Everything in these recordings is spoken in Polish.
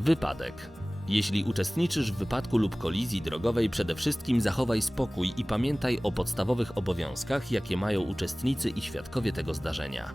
Wypadek. Jeśli uczestniczysz w wypadku lub kolizji drogowej, przede wszystkim zachowaj spokój i pamiętaj o podstawowych obowiązkach, jakie mają uczestnicy i świadkowie tego zdarzenia.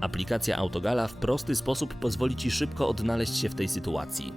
Aplikacja Autogala w prosty sposób pozwoli Ci szybko odnaleźć się w tej sytuacji.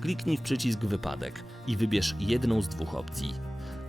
Kliknij w przycisk Wypadek i wybierz jedną z dwóch opcji.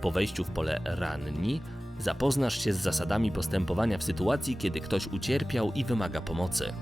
Po wejściu w pole Ranni zapoznasz się z zasadami postępowania w sytuacji, kiedy ktoś ucierpiał i wymaga pomocy.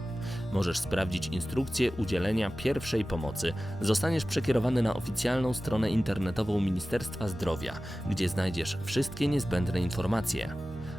Możesz sprawdzić instrukcję udzielenia pierwszej pomocy. Zostaniesz przekierowany na oficjalną stronę internetową Ministerstwa Zdrowia, gdzie znajdziesz wszystkie niezbędne informacje.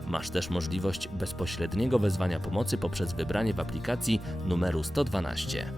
Masz też możliwość bezpośredniego wezwania pomocy poprzez wybranie w aplikacji numeru 112.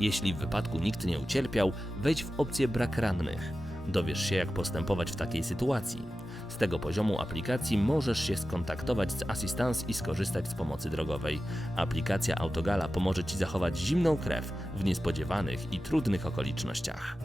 Jeśli w wypadku nikt nie ucierpiał, wejdź w opcję brak rannych. Dowiesz się, jak postępować w takiej sytuacji. Z tego poziomu aplikacji możesz się skontaktować z Assistance i skorzystać z pomocy drogowej. Aplikacja Autogala pomoże Ci zachować zimną krew w niespodziewanych i trudnych okolicznościach.